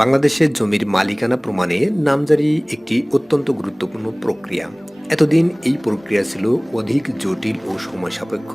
বাংলাদেশের জমির মালিকানা প্রমাণে নামজারি একটি অত্যন্ত গুরুত্বপূর্ণ প্রক্রিয়া। এতদিন এই প্রক্রিয়া ছিল অধিক জটিল ও সময় সাপেক্ষ।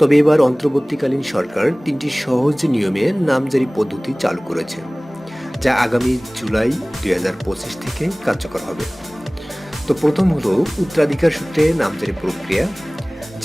তবে এবার অন্তর্বর্তীকালীন সরকার তিনটি সহজ নিয়মে নামজারি পদ্ধতি চালু করেছে, যা আগামী জুলাই দুই হাজার পঁচিশ থেকে কার্যকর হবে। তো প্রথম হলো উত্তরাধিকার সূত্রে নামজারি প্রক্রিয়া।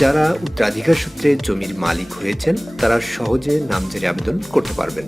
যারা উত্তরাধিকার সূত্রে জমির মালিক হয়েছেন, তারা সহজে নামজারি আবেদন করতে পারবেন।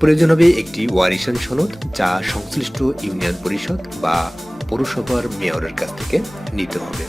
প্রয়োজন হবে একটি ওয়ারিশন সনদ যা সংশ্লিষ্ট ইউনিয়ন পরিষদ বা পৌরসভার মেয়রের কাছ থেকে নিতে হবে।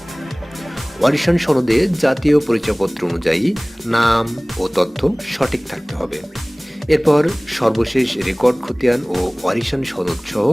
ওয়ারিশন সনদে জাতীয় পরিচয়পত্র অনুযায়ী নাম ও তথ্য সঠিক থাকতে হবে। এরপর সর্বশেষ রেকর্ড খতিয়ান ও ওয়ারিশন সনদ সহ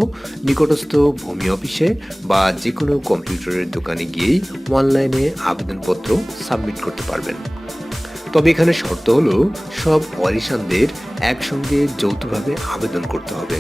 নিকটস্থ ভূমি অফিসে বা যে কোনো কম্পিউটারের দোকানে গিয়েই অনলাইনে আবেদনপত্র সাবমিট করতে পারবেন। তবে এখানে শর্ত হলো, সব ওয়ারিশানদের একসঙ্গে যৌথভাবে আবেদন করতে হবে।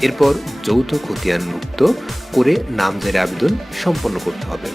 এরপর যৌথ খতিয়ান মুক্ত করে নামজারি আবেদন সম্পন্ন করতে হবে।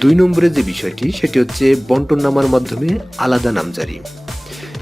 দুই নম্বরে যে বিষয়টি, সেটি হচ্ছে বন্টন নামার মাধ্যমে আলাদা নামজারি।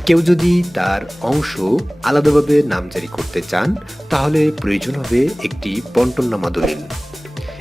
কেউ যদি তার অংশ আলাদাভাবে নামজারি করতে চান, তাহলে প্রয়োজন হবে একটি বন্টননামা দলিল।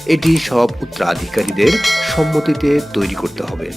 এটি সব উত্তরাধিকারীদের সম্মতিতে তৈরি করতে হবে।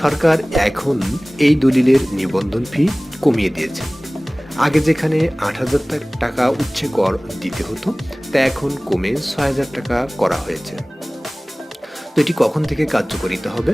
সরকার এখন এই দলিলের নিবন্ধন ফি কমিয়ে দিয়েছে। আগে যেখানে আট হাজার টাকা উচ্ছে কর দিতে হতো, তা এখন কমে ছয় হাজার টাকা করা হয়েছে। তো এটি কখন থেকে কার্যকরিত হবে?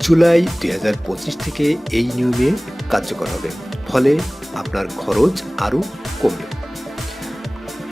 জুলাই দুই হাজার পঁচিশ থেকে এই নিয়মে কার্যকর হবে। ফলে আপনার খরচ আরও কমবে।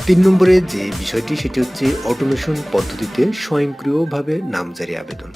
তিন নম্বরে যে বিষয়টি, সেটি হচ্ছে অটোমেশন পদ্ধতিতে স্বয়ংক্রিয়ভাবে নামজারি আবেদন।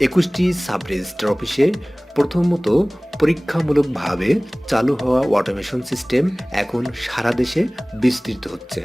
একুশটি সাব রেজিস্টার অফিসে প্রথমত পরীক্ষামূলকভাবে চালু হওয়া অটোমেশন সিস্টেম এখন সারা দেশে বিস্তৃত হচ্ছে।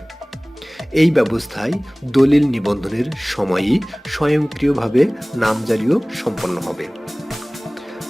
এই ব্যবস্থায় দলিল নিবন্ধনের সময়ই স্বয়ংক্রিয়ভাবে নামজারিও সম্পন্ন হবে।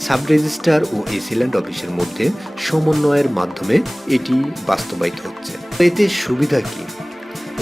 সাব রেজিস্ট্রার ও এসিল্যান্ড অফিসের মধ্যে সমন্বয়ের মাধ্যমে এটি বাস্তবায়িত হচ্ছে। এতে সুবিধা কি?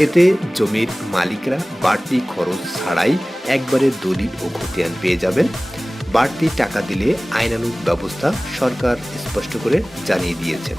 এতে জমির মালিকরা বাড়তি খরচ ছাড়াই একবারে দলিল ও খতিয়ান পেয়ে যাবেন। বাড়তি টাকা দিলে আইনানুগ ব্যবস্থা সরকার স্পষ্ট করে জানিয়ে দিয়েছেন।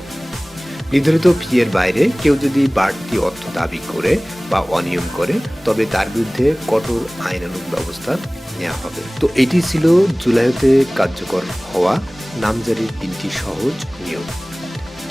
নির্ধারিত ফিয়ের বাইরে কেউ যদি বাড়তি অর্থ দাবি করে বা অনিয়ম করে, তবে তার বিরুদ্ধে কঠোর আইনানুগ ব্যবস্থা নেওয়া হবে। তো এটি ছিল জুলাইতে কার্যকর হওয়া নামজারির তিনটি সহজ নিয়ম।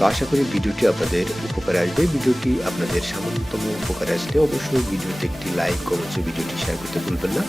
তো আশা করি ভিডিওটি আপনাদের উপকারে আসবে। ভিডিওটি আপনাদের সামান্যতম উপকারে আসলে অবশ্যই ভিডিওতে একটি লাইক কমেন্টস ভিডিওটি শেয়ার করতে ভুলবেন না।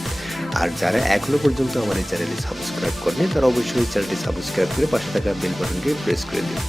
আর যারা এখনও পর্যন্ত আমার এই চ্যানেলে সাবস্ক্রাইব করেনি তারা অবশ্যই চ্যানেলটি সাবস্ক্রাইব করে পাশে থাকা বেল বাটনটি প্রেস করে দিন।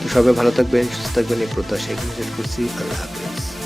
তো সবাই ভালো থাকবেন, সুস্থ থাকবেন, এই প্রত্যাশা এখানে শেষ করছি। আল্লাহ হাফিজ।